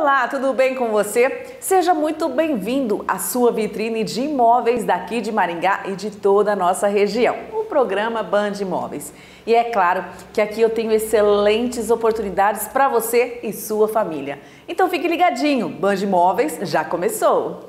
Olá, tudo bem com você? Seja muito bem-vindo à sua vitrine de imóveis daqui de Maringá e de toda a nossa região, o programa Band Imóveis. E é claro que aqui eu tenho excelentes oportunidades para você e sua família. Então fique ligadinho, Band Imóveis já começou!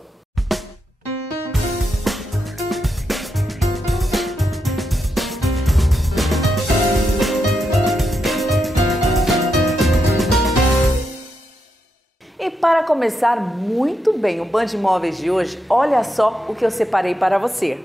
Para começar muito bem o Band Imóveis de hoje, olha só o que eu separei para você.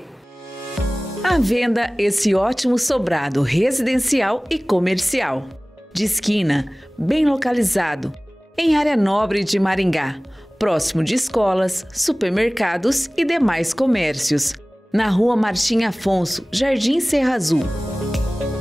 À venda esse ótimo sobrado residencial e comercial. De esquina, bem localizado, em área nobre de Maringá, próximo de escolas, supermercados e demais comércios. Na rua Martim Afonso, Jardim Serra Azul.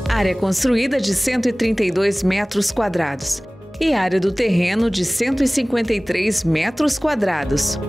Área construída de 132 metros quadrados e área do terreno de 153 metros quadrados.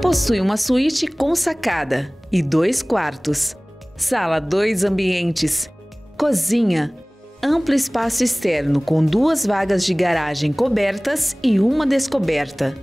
Possui uma suíte com sacada e dois quartos, sala dois ambientes, cozinha, amplo espaço externo com duas vagas de garagem cobertas e uma descoberta.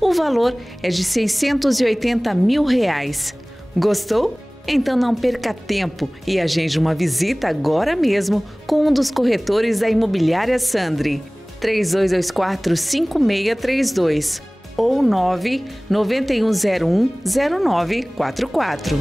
O valor é de 680 mil reais. Gostou? Então não perca tempo e agende uma visita agora mesmo com um dos corretores da Imobiliária Sandri. 3224 5632 ou 99101 0944.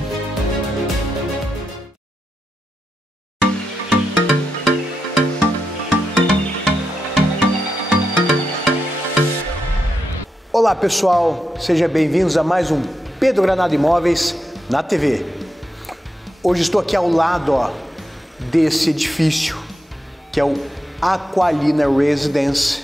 Olá pessoal, sejam bem-vindos a mais um Pedro Granado Imóveis na TV. Hoje estou aqui ao lado ó, desse edifício que é o Aqualina Residence.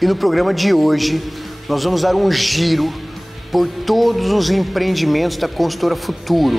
E no programa de hoje nós vamos dar um giro por todos os empreendimentos da consultora Futuro.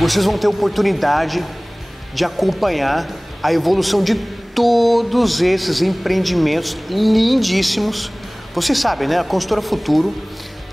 Vocês vão ter oportunidade de acompanhar a evolução de todos esses empreendimentos lindíssimos. Vocês sabem, né? A consultora Futuro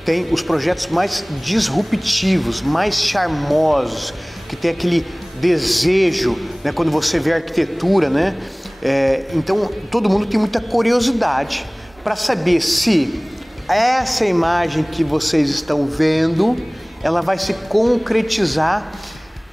tem os projetos mais disruptivos, mais charmosos, que tem aquele desejo, né, quando você vê arquitetura, né? É, então todo mundo tem muita curiosidade para saber se essa imagem que vocês estão vendo, ela vai se concretizar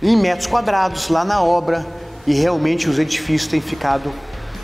em metros quadrados lá na obra e realmente os edifícios têm ficado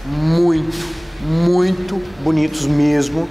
muito, muito bonitos mesmo.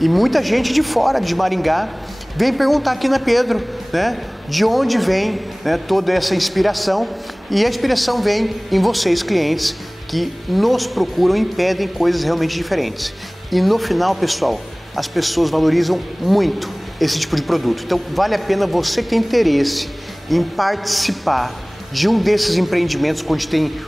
E muita gente de fora de Maringá vem perguntar aqui na Pedro, né? De onde vem né, toda essa inspiração? E a inspiração vem em vocês, clientes, que nos procuram e pedem coisas realmente diferentes. E no final, pessoal, as pessoas valorizam muito esse tipo de produto. Então, vale a pena você que tem interesse em participar de um desses empreendimentos onde tem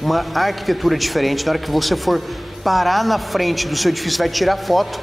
uma arquitetura diferente. Na hora que você for parar na frente do seu edifício, vai tirar foto,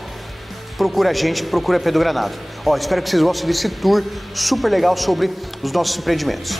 procura a gente, procura Pedro Granado. Ó, espero que vocês gostem desse tour super legal sobre os nossos empreendimentos.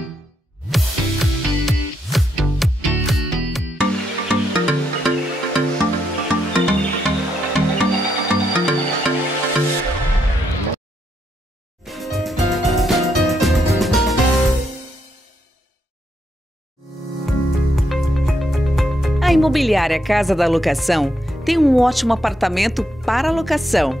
Imobiliária Casa da Locação tem um ótimo apartamento para locação,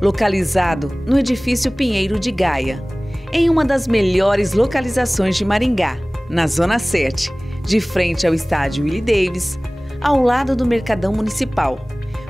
localizado no edifício Pinheiro de Gaia, em uma das melhores localizações de Maringá, na Zona 7, de frente ao estádio Willie Davis, ao lado do Mercadão Municipal,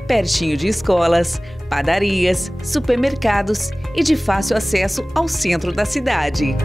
pertinho de escolas, padarias, supermercados e de fácil acesso ao centro da cidade.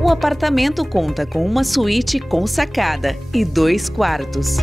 O apartamento conta com uma suíte com sacada e dois quartos.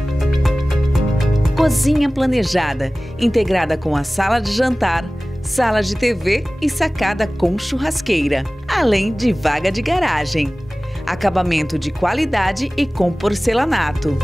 Cozinha planejada, integrada com a sala de jantar, sala de TV e sacada com churrasqueira, além de vaga de garagem. Acabamento de qualidade e com porcelanato.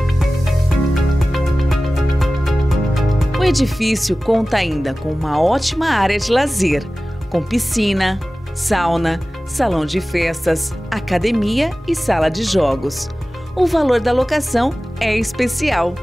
O edifício conta ainda com uma ótima área de lazer, com piscina, sauna, salão de festas, academia e sala de jogos. O valor da locação é especial.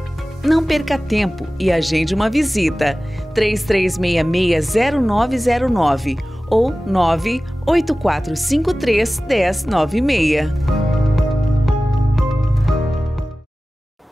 Não perca tempo e agende uma visita. 33660909 ou 98453 1096.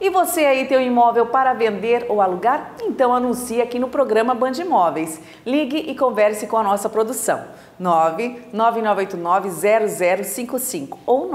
E você aí tem um imóvel para vender ou alugar? Então anuncie aqui no programa Band Imóveis. Ligue e converse com a nossa produção. 99989-0055 ou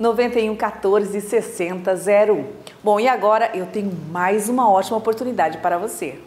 99114-6001. Bom, e agora eu tenho mais uma ótima oportunidade para você.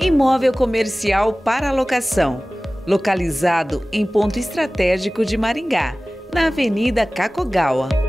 Imóvel comercial para locação, localizado em ponto estratégico de Maringá, na Avenida Cacogawa.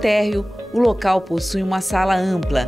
Térreo, o local possui uma sala ampla,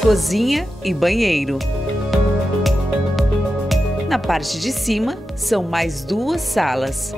cozinha e banheiro. Na parte de cima, são mais duas salas.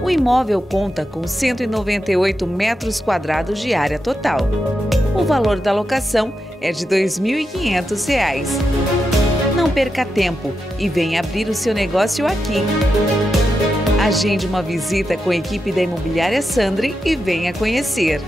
O imóvel conta com 198 metros quadrados de área total. O valor da locação é de R$ 2.500. Não perca tempo e venha abrir o seu negócio aqui. Agende uma visita com a equipe da Imobiliária Sandri e venha conhecer.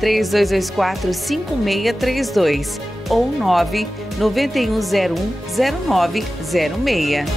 3224 5632 ou 9 9101 0906.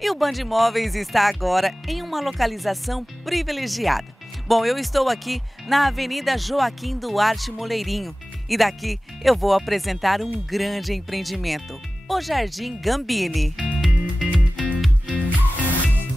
E o Band Imóveis está agora em uma localização privilegiada. Bom, eu estou aqui na Avenida Joaquim Duarte Moleirinho e daqui eu vou apresentar um grande empreendimento, o Jardim Gambini.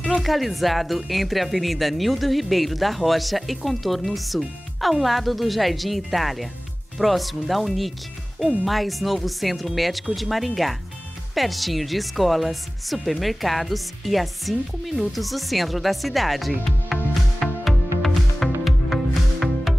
Localizado entre a Avenida Nildo Ribeiro da Rocha e Contorno Sul, ao lado do Jardim Itália, próximo da Unic, o mais novo centro médico de Maringá. Pertinho de escolas, supermercados e a 5 minutos do centro da cidade.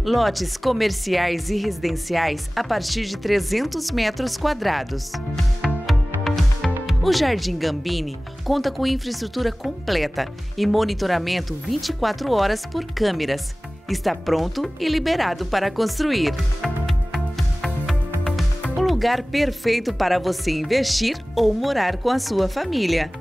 Lotes comerciais e residenciais a partir de 300 metros quadrados. O Jardim Gambini conta com infraestrutura completa e monitoramento 24 horas por câmeras. Está pronto e liberado para construir. O lugar perfeito para você investir ou morar com a sua família.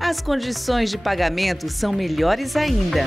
As condições de pagamento são melhores ainda.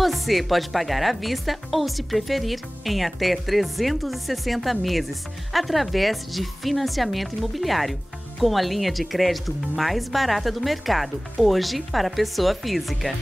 Você pode pagar à vista ou, se preferir, em até 360 meses, através de financiamento imobiliário, com a linha de crédito mais barata do mercado, hoje para pessoa física.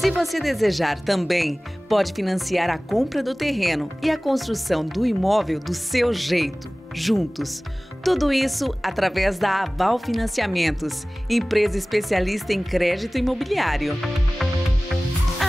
Se você desejar também, pode financiar a compra do terreno e a construção do imóvel do seu jeito, juntos. Tudo isso através da Aval Financiamentos, empresa especialista em crédito imobiliário.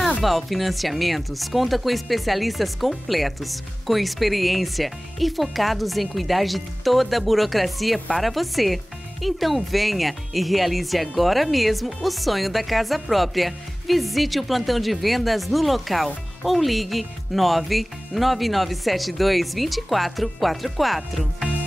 Aval Financiamentos conta com especialistas completos, com experiência e focados em cuidar de toda a burocracia para você. Então venha e realize agora mesmo o sonho da casa própria. Visite o plantão de vendas no local ou ligue 99972 2444.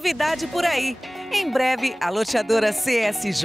Novidade por aí. Em breve, a loteadora CSJ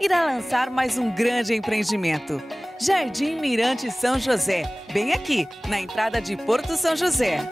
irá lançar mais um grande empreendimento. Jardim Mirante São José, bem aqui, na entrada de Porto São José.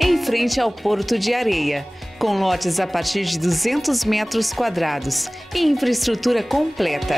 Em frente ao Porto de Areia, com lotes a partir de 200 metros quadrados e infraestrutura completa.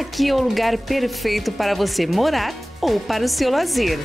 Aqui é o lugar perfeito para você morar ou para o seu lazer.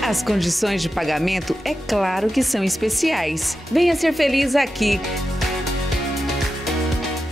As condições de pagamento é claro que são especiais. Venha ser feliz aqui.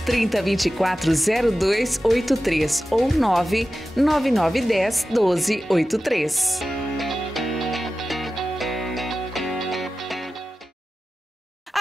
3024 0283 ou 99910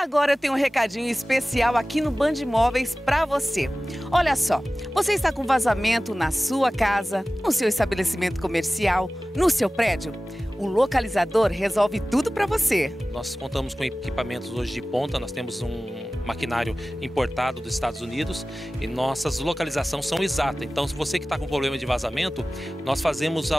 Agora eu tenho um recadinho especial aqui no Band Imóveis para você. Olha só, você está com vazamento na sua casa, no seu estabelecimento comercial, no seu prédio? O localizador resolve tudo para você. Nós contamos com equipamentos hoje de ponta, nós temos um maquinário importado dos Estados Unidos e nossas localizações são exatas. Então, se você que está com problema de vazamento, nós fazemos a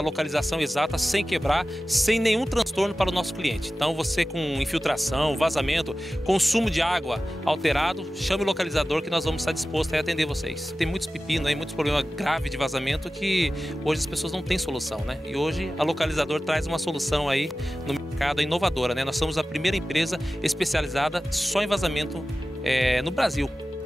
localização exata sem quebrar, sem nenhum transtorno para o nosso cliente. Então, você com infiltração, vazamento, consumo de água alterado, chame o localizador que nós vamos estar dispostos a atender vocês. Tem muitos pepinos aí, muitos problemas graves de vazamento que hoje as pessoas não têm solução, né? E hoje a localizador traz uma solução aí no mercado inovadora, né? Nós somos a primeira empresa especializada só em vazamento é, no Brasil.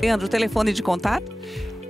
Leandro, o telefone de contato?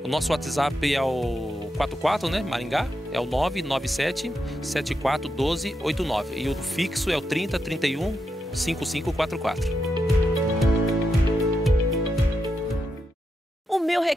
O nosso WhatsApp é o 44, né, Maringá, é o 997 74 12 89 e o fixo é o 30 31 5544.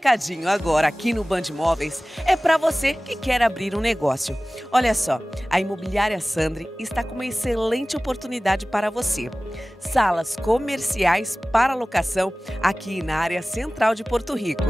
Recadinho agora aqui no Band Móveis é para você que quer abrir um negócio. Olha só, a Imobiliária Sandri está com uma excelente oportunidade para você. Salas comerciais para locação aqui na área central de Porto Rico.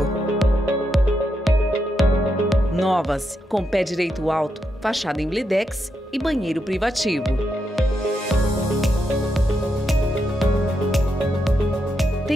Novas, com pé direito alto, fachada em blidex e banheiro privativo.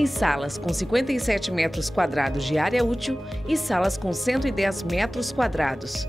Tem salas com 57 metros quadrados de área útil e salas com 110 metros quadrados.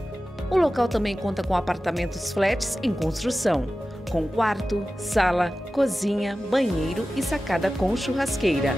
O local também conta com apartamentos flats em construção, com quarto, sala, cozinha, banheiro e sacada com churrasqueira.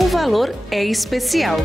O valor é especial.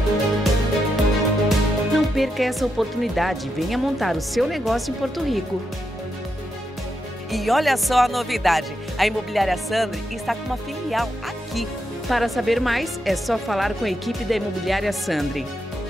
Não perca essa oportunidade e venha montar o seu negócio em Porto Rico. E olha só a novidade: a Imobiliária Sandri está com uma filial aqui. Para saber mais, é só falar com a equipe da Imobiliária Sandri.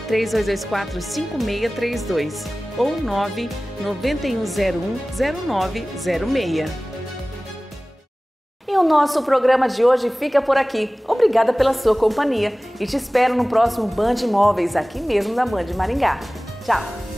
3224 5632 ou 99101 0906. E o nosso programa de hoje fica por aqui. Obrigada pela sua companhia e te espero no próximo Band Imóveis, aqui mesmo na Band Maringá. Tchau!